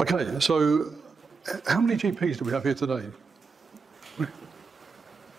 Okay, so how many GPs do we have here today?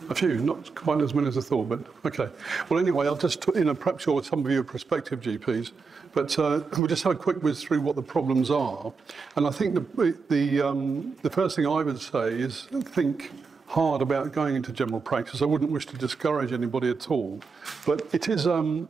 A few, not quite as many as I thought, but okay. Well, anyway, I'll just, you know, perhaps you're some of you are prospective GPs, but uh, we'll just have a quick whiz through what the problems are. And I think the, the, um, the first thing I would say is think hard about going into general practice. I wouldn't wish to discourage anybody at all, but it is, um,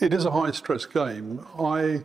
it is a high stress game. I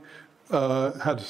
uh, had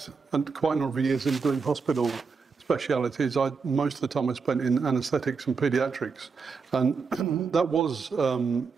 quite a number of years in doing hospital specialities. I, most of the time I spent in anaesthetics and paediatrics, and that was um,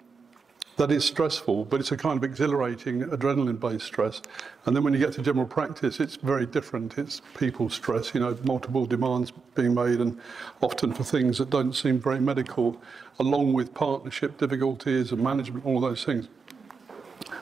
that is stressful, but it's a kind of exhilarating adrenaline-based stress. And then when you get to general practice, it's very different. It's people stress, you know, multiple demands being made, and often for things that don't seem very medical, along with partnership difficulties and management, all those things.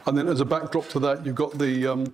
And then as a backdrop to that, you've got the um,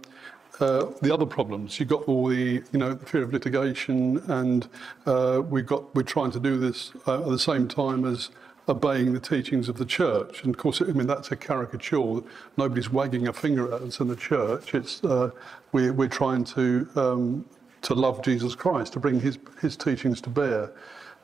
uh, the other problems. You've got all the, you know, the fear of litigation, and uh, we've got we're trying to do this uh, at the same time as obeying the teachings of the church. And of course, I mean that's a caricature. Nobody's wagging a finger at us in the church. It's uh, we're we're trying to um, to love Jesus Christ, to bring his his teachings to bear.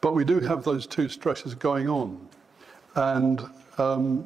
But we do have those two stresses going on, and um,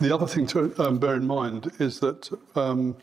the other thing to um, bear in mind is that um,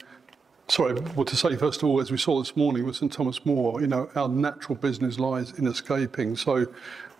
sorry, well, to say first of all, as we saw this morning with St Thomas More, you know, our natural business lies in escaping. So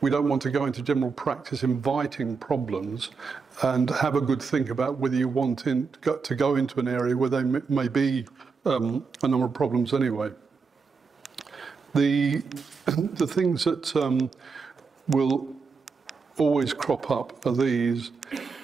we don't want to go into general practice inviting problems and have a good think about whether you want in, to go into an area where there may be um, a number of problems anyway. The, the things that um, will always crop up are these,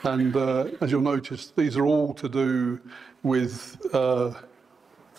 and uh, as you'll notice, these are all to do with uh,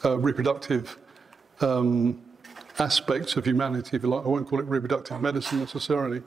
uh, reproductive um, aspects of humanity, if you like. I won't call it reproductive medicine necessarily.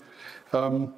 Um,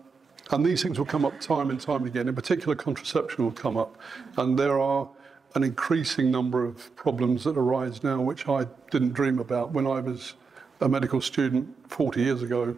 and these things will come up time and time again. In particular, contraception will come up. And there are an increasing number of problems that arise now, which I didn't dream about when I was a medical student 40 years ago.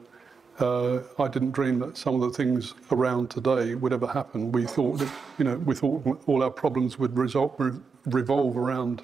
Uh, I didn't dream that some of the things around today would ever happen. We thought that, you know, we thought all our problems would result, re revolve around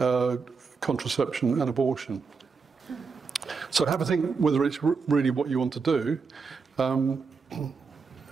uh, contraception and abortion. So have a think whether it's really what you want to do. Um,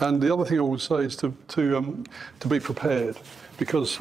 and the other thing I would say is to, to, um, to be prepared because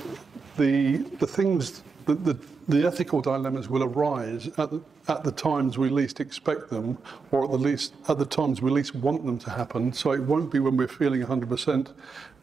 the, the things, the, the, the ethical dilemmas will arise at the, at the times we least expect them or at the least at the times we least want them to happen. So it won't be when we're feeling 100%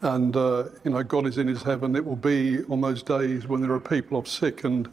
and uh, you know God is in his heaven. It will be on those days when there are people off sick and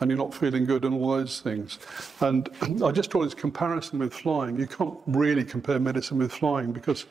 and you're not feeling good and all those things. And I just draw this comparison with flying. You can't really compare medicine with flying because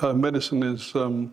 uh, medicine is, um,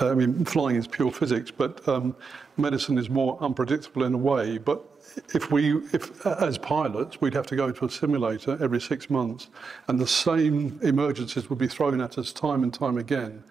I mean, flying is pure physics, but um, medicine is more unpredictable in a way. But if we, if as pilots, we'd have to go to a simulator every six months, and the same emergencies would be thrown at us time and time again.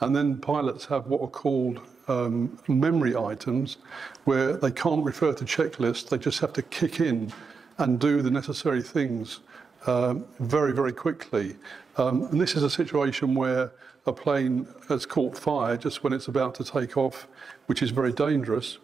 And then pilots have what are called um, memory items where they can't refer to checklists, they just have to kick in and do the necessary things um, very, very quickly. Um, and this is a situation where a plane has caught fire just when it's about to take off, which is very dangerous.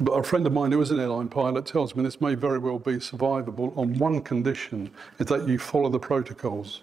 But a friend of mine who is an airline pilot tells me this may very well be survivable on one condition, is that you follow the protocols.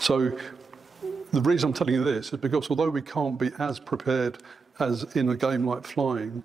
So the reason I'm telling you this is because although we can't be as prepared as in a game like flying,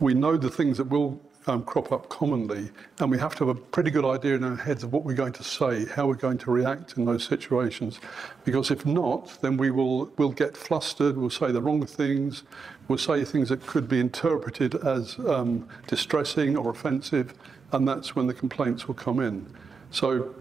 we know the things that will um, crop up commonly, and we have to have a pretty good idea in our heads of what we're going to say, how we're going to react in those situations. Because if not, then we will we'll get flustered, we'll say the wrong things, we'll say things that could be interpreted as um, distressing or offensive, and that's when the complaints will come in. So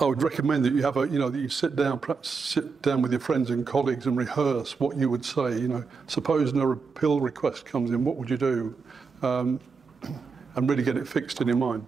I would recommend that you have a, you know, that you sit down, perhaps sit down with your friends and colleagues and rehearse what you would say. You know, suppose an appeal request comes in, what would you do? Um, and really get it fixed in your mind.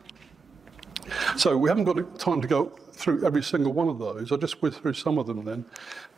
So we haven't got time to go through every single one of those. I'll just whiz through some of them then.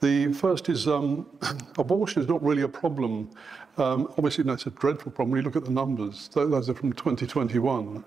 The first is um, abortion is not really a problem. Um, obviously, no, it's a dreadful problem. When you look at the numbers, those are from 2021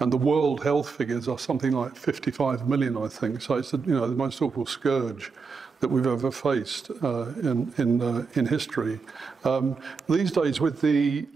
and the World Health figures are something like 55 million, I think. So it's the, you know the most awful scourge that we've ever faced uh, in in uh, in history. Um, these days, with the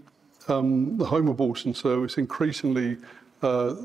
um, the home abortion service increasingly uh,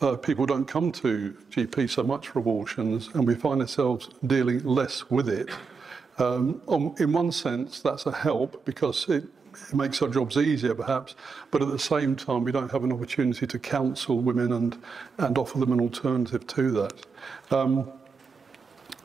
uh, people don't come to GP so much for abortions, and we find ourselves dealing less with it. Um, on, in one sense, that's a help because it, it makes our jobs easier, perhaps, but at the same time, we don't have an opportunity to counsel women and, and offer them an alternative to that. Um,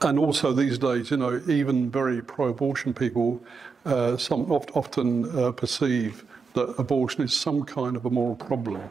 and also these days, you know, even very pro-abortion people uh, some oft, often uh, perceive that abortion is some kind of a moral problem.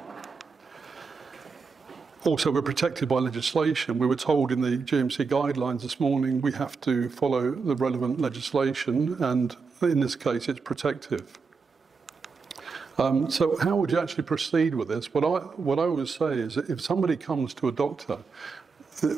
Also, we're protected by legislation. We were told in the GMC guidelines this morning we have to follow the relevant legislation, and in this case, it's protective. Um, so how would you actually proceed with this? What I, what I would say is that if somebody comes to a doctor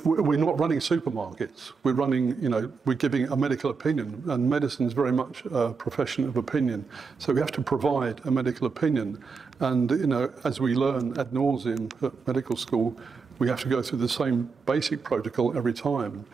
we're not running supermarkets. We're running, you know, we're giving a medical opinion, and medicine is very much a profession of opinion. So we have to provide a medical opinion. And, you know, as we learn ad nauseum at medical school, we have to go through the same basic protocol every time.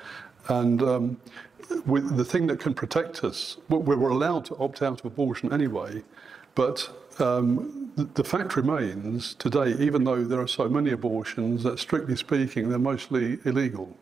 And um, the thing that can protect us, we were allowed to opt out of abortion anyway, but um, the, fact remains today, even though there are so many abortions, that strictly speaking, they're mostly illegal.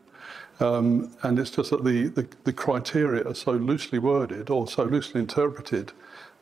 Um, and it's just that the, the, the criteria are so loosely worded or so loosely interpreted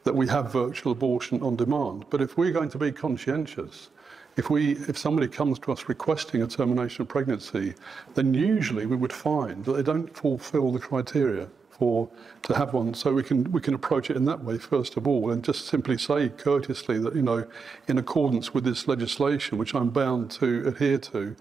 that we have virtual abortion on demand. But if we're going to be conscientious, if we if somebody comes to us requesting a termination of pregnancy, then usually we would find that they don't fulfill the criteria for to have one. So we can we can approach it in that way first of all, and just simply say courteously that you know, in accordance with this legislation, which I'm bound to adhere to,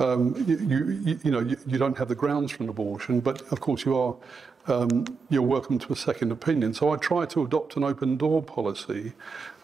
um, you, you, you know you, you don't have the grounds for an abortion, but of course you are. Um, you're welcome to a second opinion. So I try to adopt an open door policy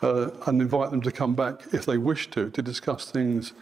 uh, and invite them to come back if they wish to, to discuss things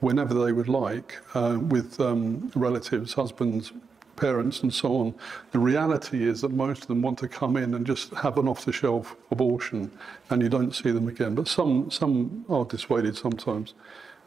whenever they would like uh, with um, relatives, husbands, parents and so on. The reality is that most of them want to come in and just have an off-the-shelf abortion, and you don't see them again. But some some are dissuaded sometimes.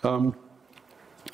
Um,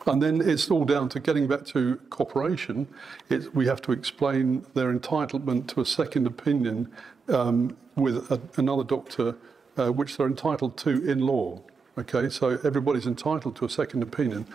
and then it's all down to getting back to cooperation. It, we have to explain their entitlement to a second opinion um, with a, another doctor, uh, which they're entitled to in law. Okay, so everybody's entitled to a second opinion.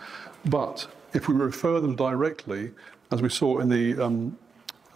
But if we refer them directly, as we saw in the um,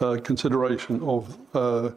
uh, consideration of uh,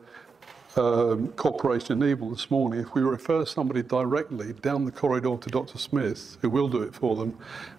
uh, cooperation in evil this morning, if we refer somebody directly down the corridor to Dr. Smith, who will do it for them,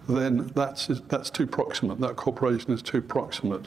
then that's, that's too proximate. That cooperation is too proximate.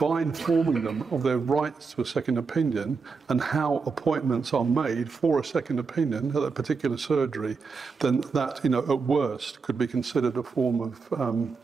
By informing them of their rights to a second opinion and how appointments are made for a second opinion at a particular surgery, then that, you know, at worst, could be considered a form of um,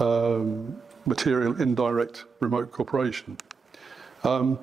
um, material indirect remote cooperation. Um,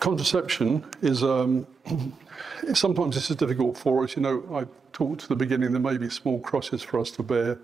contraception is, um, sometimes this is difficult for us. You know, I talked at the beginning, there may be small crosses for us to bear.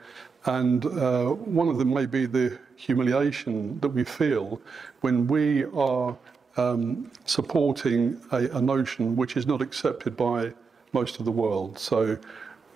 And uh, one of them may be the humiliation that we feel when we are um, supporting a, a notion which is not accepted by most of the world. So,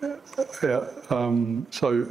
uh, um, so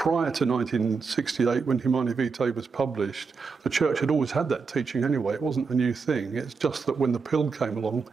prior to 1968, when Humanae Vitae was published, the church had always had that teaching anyway. It wasn't a new thing. It's just that when the pill came along,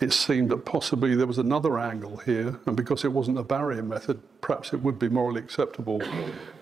it seemed that possibly there was another angle here, and because it wasn't a barrier method, perhaps it would be morally acceptable.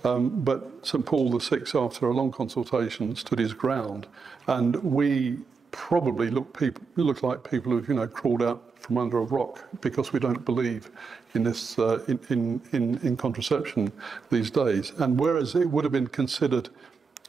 Um, but St. Paul VI, after a long consultation, stood his ground, and we probably look, people, look like people who've you know crawled out from under a rock because we don't believe in this uh, in, in, in, in contraception these days. And whereas it would have been considered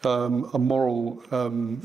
um, a moral um,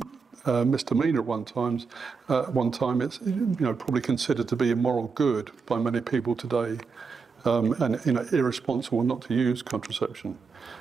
uh, misdemeanor at one times, uh, one time it's you know probably considered to be a moral good by many people today, um, and you know irresponsible not to use contraception.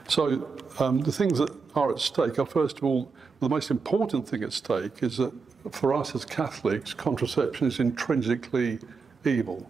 So um, the things that are at stake are first of all the most important thing at stake is that for us as Catholics, contraception is intrinsically evil.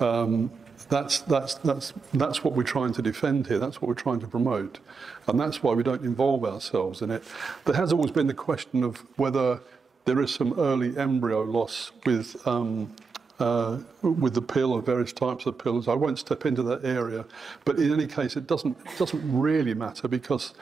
Um, that's, that's, that's, that's what we're trying to defend here. That's what we're trying to promote. And that's why we don't involve ourselves in it. There has always been the question of whether there is some early embryo loss with um, uh, with the pill or various types of pills. I won't step into that area, but in any case, it doesn't it doesn't really matter because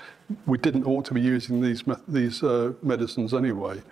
we didn't ought to be using these these uh, medicines anyway.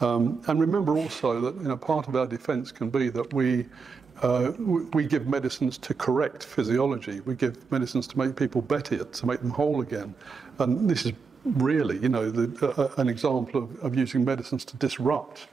Um, and remember also that you know part of our defence can be that we. Uh, we give medicines to correct physiology. We give medicines to make people better, to make them whole again. And this is really, you know, the, uh, an example of, of using medicines to disrupt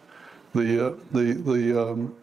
the, uh, the, the, um,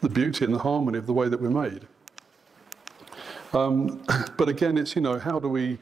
the beauty and the harmony of the way that we're made. Um, but again, it's, you know, how do we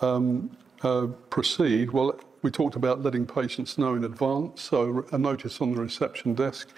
um, uh, proceed? Well, we talked about letting patients know in advance. So a notice on the reception desk.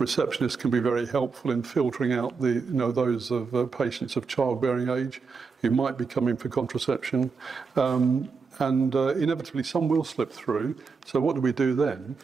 Receptionists can be very helpful in filtering out the, you know, those of uh, patients of childbearing age who might be coming for contraception. Um, and uh, inevitably some will slip through. So what do we do then?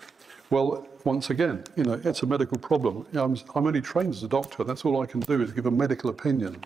Well, once again, you know, it's a medical problem. I'm, I'm only trained as a doctor. That's all I can do is give a medical opinion.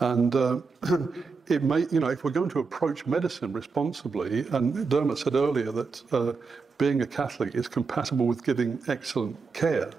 And uh, it may, you know, if we're going to approach medicine responsibly, and Dermot said earlier that uh, being a Catholic is compatible with giving excellent care.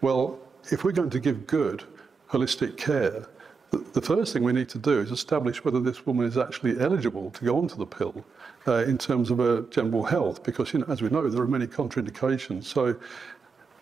Well, if we're going to give good, holistic care, the first thing we need to do is establish whether this woman is actually eligible to go onto the pill uh, in terms of her general health, because you know, as we know, there are many contraindications. So,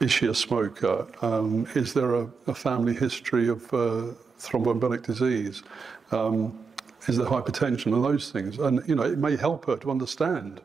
is she a smoker? Um, is there a, a, family history of uh, thromboembolic disease? Um, is there hypertension and those things? And you know, it may help her to understand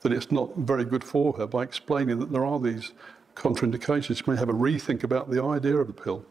that it's not very good for her by explaining that there are these contraindications. She may have a rethink about the idea of the pill.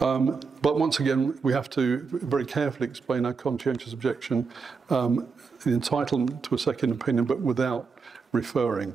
Um, but once again, we have to very carefully explain our conscientious objection, um, the entitlement to a second opinion, but without referring.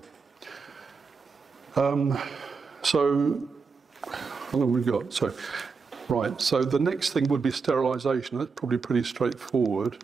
Um, so, how long have we got? So, right, so the next thing would be sterilisation. That's probably pretty straightforward.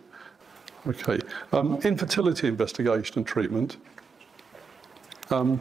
Okay, um, infertility investigation and treatment. Um,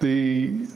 the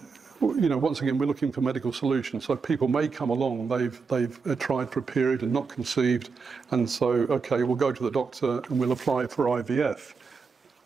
you know, once again, we're looking for medical solutions. So people may come along, they've, they've uh, tried for a period and not conceived, and so, okay, we'll go to the doctor and we'll apply for IVF.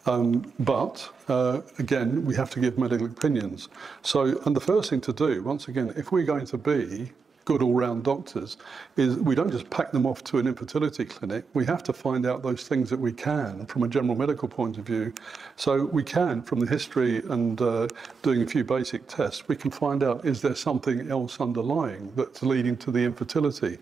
Um, but uh, again, we have to give medical opinions. So, and the first thing to do, once again, if we're going to be good all-round doctors is we don't just pack them off to an infertility clinic. We have to find out those things that we can from a general medical point of view. So we can, from the history and uh, doing a few basic tests, we can find out is there something else underlying that's leading to the infertility.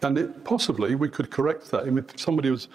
And it, possibly we could correct that. I mean, if somebody was,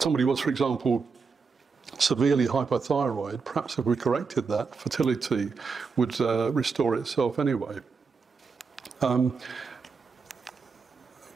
somebody was, for example, severely hypothyroid, perhaps if we corrected that, fertility would uh, restore itself anyway. Um,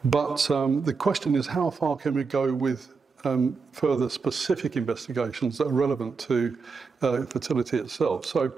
but um, the question is how far can we go with um, further specific investigations that are relevant to uh, fertility itself? So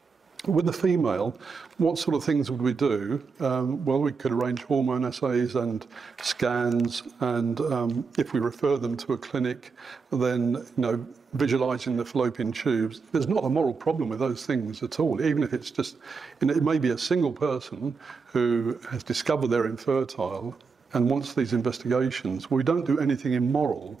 with the female, what sort of things would we do? Um, well, we could arrange hormone assays and scans, and um, if we refer them to a clinic, then you know, visualizing the fallopian tubes. There's not a moral problem with those things at all, even if it's just, you know, it may be a single person who has discovered they're infertile and wants these investigations. We don't do anything immoral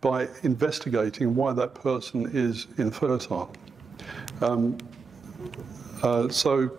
by investigating why that person is infertile. Um, uh, so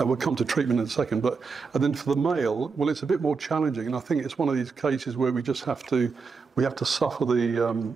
uh, we'll come to treatment in a second, but and then for the male, well, it's a bit more challenging, and I think it's one of these cases where we just have to, we have to suffer the um,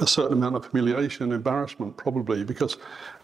a certain amount of humiliation and embarrassment, probably, because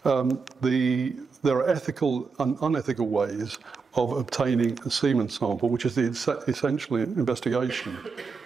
um, the there are ethical and unethical ways of obtaining a semen sample, which is the essential investigation,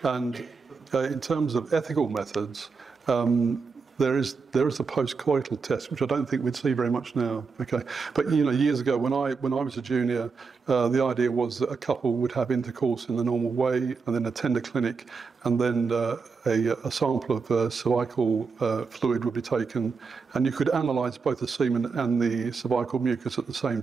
and uh, in terms of ethical methods. Um, there is there is a post-coital test, which I don't think we'd see very much now. Okay, but you know, years ago when I when I was a junior, uh, the idea was that a couple would have intercourse in the normal way, and then attend a clinic, and then uh, a, a, sample of uh, cervical uh, fluid would be taken, and you could analyse both the semen and the cervical mucus at the same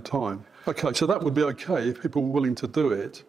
time. Okay, so that would be okay if people were willing to do it.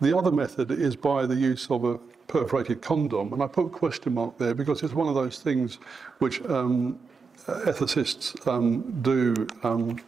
The other method is by the use of a perforated condom. And I put question mark there because it's one of those things which um, ethicists um, do um,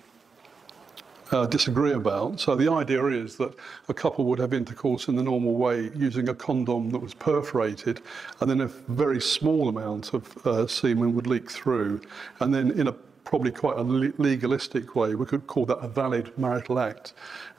uh, disagree about. So the idea is that a couple would have intercourse in the normal way using a condom that was perforated, and then a very small amount of uh, semen would leak through. And then in a probably quite a le- legalistic way. We could call that a valid marital act.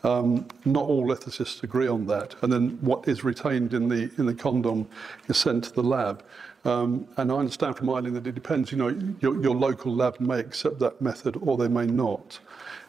Um, not all ethicists agree on that. And then what is retained in the in the condom is sent to the lab. Um, and I understand from Eileen that it depends. You know, your, your local lab may accept that method or they may not.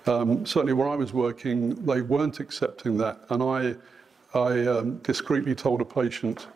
Um, certainly, where I was working, they weren't accepting that, and I I um, discreetly told a patient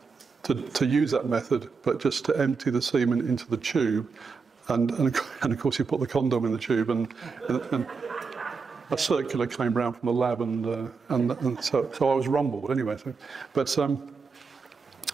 to, to use that method, but just to empty the semen into the tube. And, and, and of course, you put the condom in the tube, and, and, and a circular came round from the lab, and, uh, and, and so, so I was rumbled anyway. So, but, um,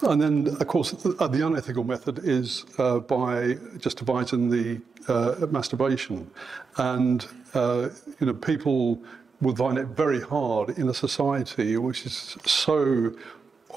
and then, of course, the, the unethical method is uh, by just devising the uh, masturbation. And, uh, you know, people will find it very hard in a society which is so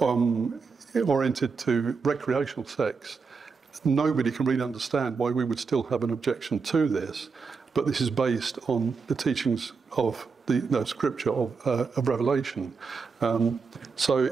um, oriented to recreational sex. Nobody can really understand why we would still have an objection to this, but this is based on the teachings of the no, scripture of, uh, of Revelation. Um, so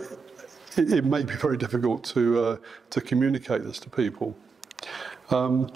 it, it, may be very difficult to, uh, to communicate this to people. Um,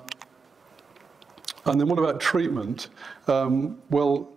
and then what about treatment? Um, well,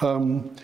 um,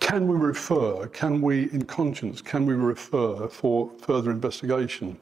can we refer, can we, in conscience, can we refer for further investigation?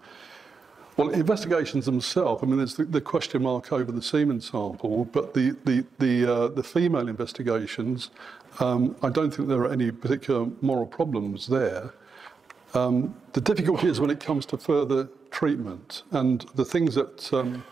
Well, investigations themselves, I mean, there's the, the question mark over the semen sample, but the, the, the, uh, the female investigations, um, I don't think there are any particular moral problems there. Um, the difficulty is when it comes to further treatment, and the things that um,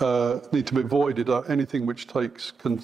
uh, need to be avoided are anything which takes con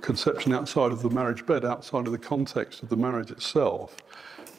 conception outside of the marriage bed, outside of the context of the marriage itself,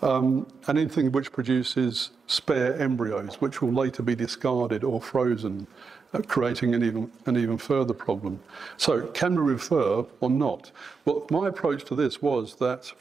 um, and anything which produces spare embryos, which will later be discarded or frozen, uh, creating an even, an even further problem. So, can we refer or not? Well, my approach to this was that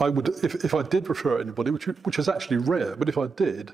I would, if, if I did refer anybody, which, which is actually rare, but if I did,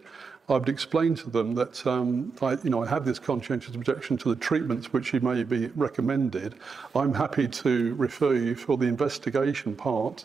I would explain to them that um, I, you know, I have this conscientious objection to the treatments which you may be recommended. I'm happy to refer you for the investigation part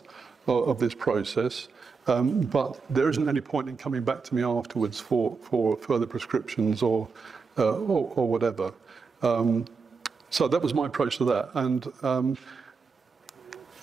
of, this process, um, but there isn't any point in coming back to me afterwards for, for further prescriptions or, uh, or, or, whatever. Um, so that was my approach to that. And um,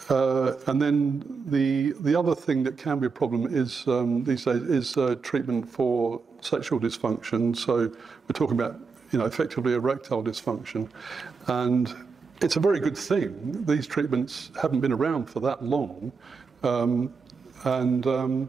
uh, and then the the other thing that can be a problem is um, these days is uh, treatment for sexual dysfunction. So we're talking about you know effectively erectile dysfunction, and it's a very good thing. These treatments haven't been around for that long, um, and um,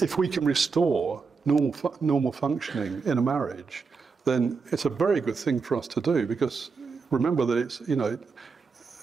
if we can restore normal fu normal functioning in a marriage, then it's a very good thing for us to do because remember that it's you know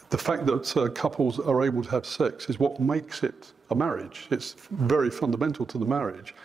the fact that uh, couples are able to have sex is what makes it a marriage. It's very fundamental to the marriage.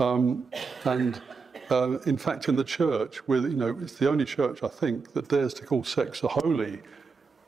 Um, and uh, in fact, in the church, with you know, it's the only church I think that dares to call sex a holy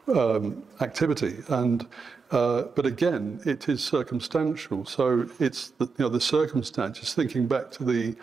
um, activity. And uh, but again, it is circumstantial. So it's the, you know the circumstances. Thinking back to the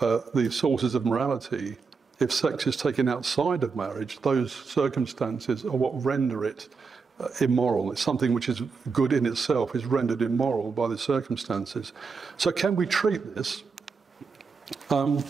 uh, the sources of morality, if sex is taken outside of marriage, those circumstances are what render it uh, immoral. It's something which is good in itself is rendered immoral by the circumstances. So can we treat this? Um,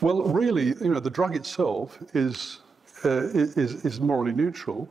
well, really, you know, the drug itself is uh, is, is morally neutral,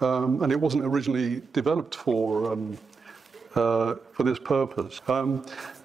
um, and it wasn't originally developed for um, uh, for this purpose. Um,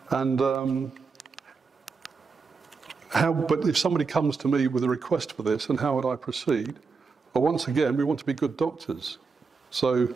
and um, how, but if somebody comes to me with a request for this, and how would I proceed? Well, once again, we want to be good doctors. So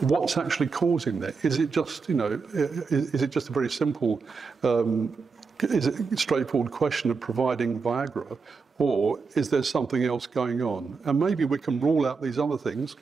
what's actually causing that? Is it just, you know, is, it just a very simple, um, is it straightforward question of providing Viagra, or is there something else going on? And maybe we can rule out these other things,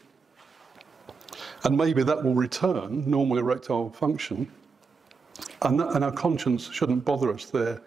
and maybe that will return normal erectile function, and, that, and our conscience shouldn't bother us there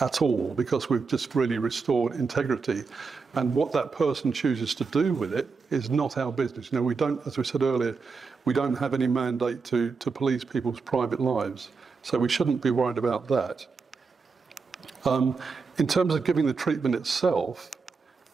at all because we've just really restored integrity. And what that person chooses to do with it is not our business. You know, we don't, as we said earlier, we don't have any mandate to, to police people's private lives. So we shouldn't be worried about that. Um, in terms of giving the treatment itself,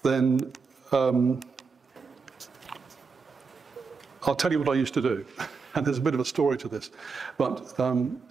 then um, I'll tell you what I used to do. And there's a bit of a story to this. But um,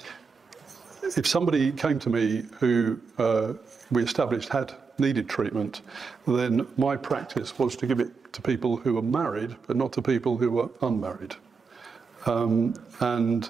if somebody came to me who uh, we established had needed treatment, then my practice was to give it to people who were married, but not to people who were unmarried. Um, and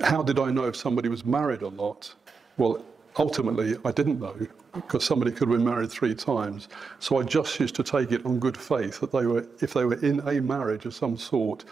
how did I know if somebody was married or not? Well, ultimately, I didn't know because somebody could have been married three times. So I just used to take it on good faith that they were, if they were in a marriage of some sort,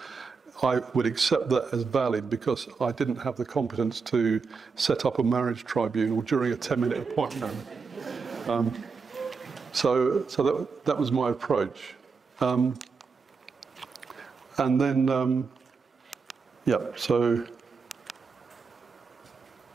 I would accept that as valid because I didn't have the competence to set up a marriage tribunal during a 10 minute appointment. Um, so so that, that was my approach. Um, and then, um, yeah, so,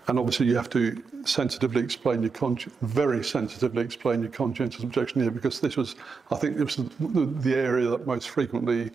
and obviously you have to sensitively explain your conscience, very sensitively explain your conscientious objection here because this was, I think this was the, the area that most frequently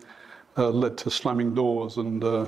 uh, led to slamming doors and uh,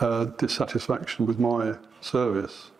uh, dissatisfaction with my service.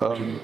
Um,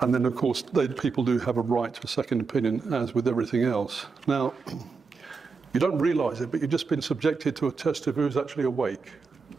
and then, of course, they, people do have a right to a second opinion, as with everything else. Now, you don't realise it, but you've just been subjected to a test of who's actually awake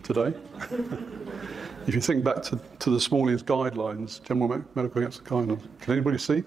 today. if you think back to, to this morning's guidelines, General Medical Guidelines, can anybody see?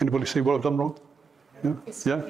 Anybody see what I've done wrong? Yeah. Yeah.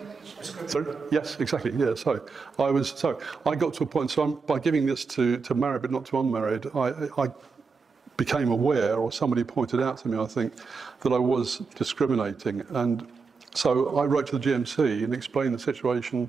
Sorry. Yes, exactly. Yeah. So I was. So I got to a point. So I'm, by giving this to to married but not to unmarried, I, I became aware, or somebody pointed out to me, I think, that I was discriminating. And so I wrote to the GMC and explained the situation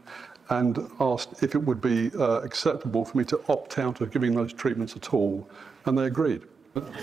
and asked if it would be uh, acceptable for me to opt out of giving those treatments at all. And they agreed.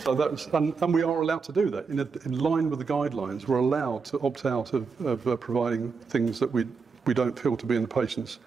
So that was, and, and we are allowed to do that. In, a, in line with the guidelines, we're allowed to opt out of, of uh, providing things that we, we don't feel to be in the patient's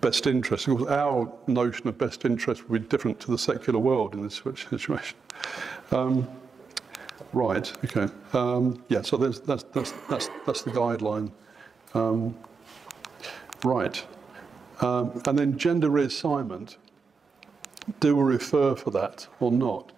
best interest. Of course, our notion of best interest would be different to the secular world in this situation. Um, right, okay. Um, yeah, so that's, that's, that's, that's, the guideline. Um, right. Um, and then gender reassignment, do refer for that or not?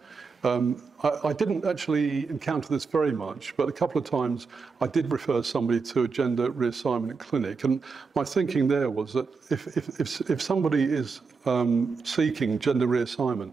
Um, I, I didn't actually encounter this very much, but a couple of times I did refer somebody to a gender reassignment clinic. And my thinking there was that if, if, if, if somebody is um, seeking gender reassignment,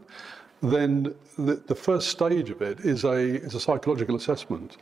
then the, the first stage of it is a, is a psychological assessment.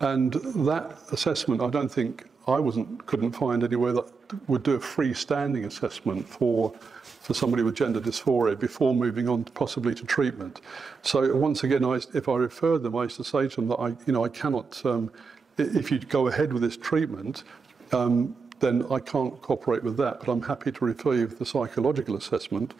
And that assessment, I don't think I wasn't couldn't find anywhere that would do a freestanding assessment for for somebody with gender dysphoria before moving on to possibly to treatment. So once again, I, if I refer them, I used to say to them that I, you know, I cannot, um, if you go ahead with this treatment, um, then I can't cooperate with that, but I'm happy to refer you for the psychological assessment.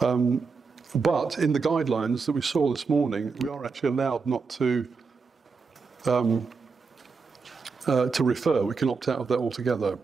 Um, but in the guidelines that we saw this morning, we are actually allowed not to um, uh, to refer. We can opt out of that altogether.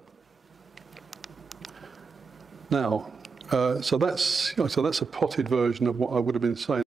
Now, uh, so that's you know, so that's a potted version of what I would have been saying.